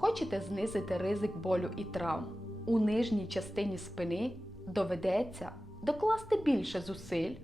Хочете знизити ризик болю і травм? У нижній частині спини доведеться докласти більше зусиль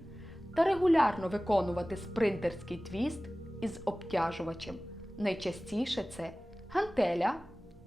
та регулярно виконувати спринтерський твіст із обтяжувачем. Найчастіше це гантеля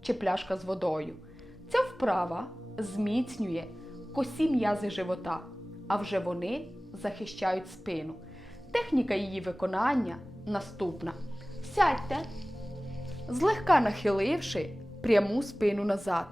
чи пляшка з водою. Ця вправа зміцнює косі м'язи живота, а вже вони захищають спину. Техніка її виконання наступна. Сядьте, злегка нахиливши пряму спину назад.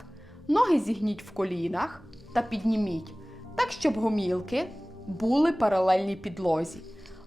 Ноги зігніть в колінах та підніміть, так, щоб гомілки були паралельні підлозі.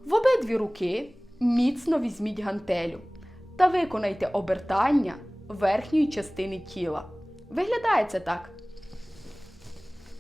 В обидві руки міцно візьміть гантелю та виконайте обертання верхньої частини тіла. Виглядає це так.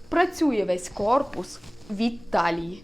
Працює весь корпус від талії.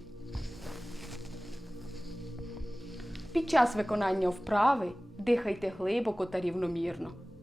Під час виконання вправи дихайте глибоко та рівномірно.